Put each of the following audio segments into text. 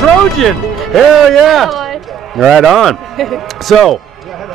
Trojan. Hell yeah. Right on. So,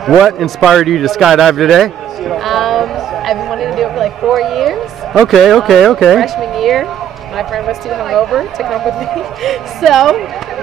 what inspired you to skydive today? Um, I've been wanting to do it for like four years. Okay, okay, Um, okay. Freshman year, my friend was too hungover to come with me. so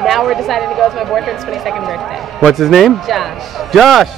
now we're deciding to go. to my boyfriend's 22nd birthday. What's his name? Josh. Josh.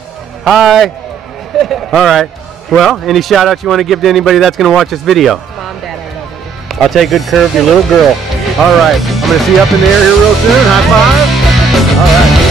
Hi. All right. Well, any shout outs you want to give to anybody that's going to watch this video? Mom, dad, I love you. I'll take good care of your little girl. All right. I'm going to see you up in the air here real soon. High five. All right.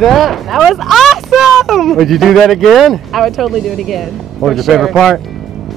That? That was awesome! Would you do that again? I would totally do it again. What was your favorite part?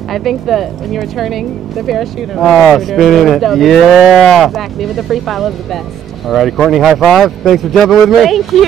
I think that when you were turning the parachute. Oh, what you were doing, spinning it. Yeah. Exactly, but the free fall was the best. All righty, Courtnie, high five. Thanks for jumping with me. Thank you.